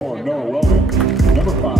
For Noah Number five,